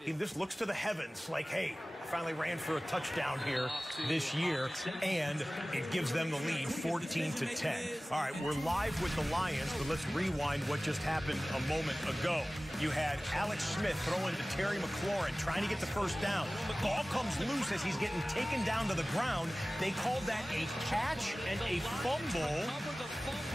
he just looks to the heavens like, hey, I finally ran for a touchdown here this year, and it gives them the lead 14 to 10. All right, we're live with the Lions, but let's rewind what just happened a moment ago. You had Alex Smith throwing to Terry McLaurin, trying to get the first down. Ball comes loose as he's getting taken down to the ground. They called that a catch and a fumble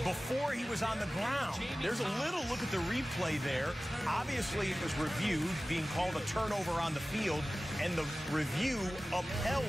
before he was on the ground. There's a little look at the replay there. Obviously, it was reviewed, being called a turnover on the field, and the review upheld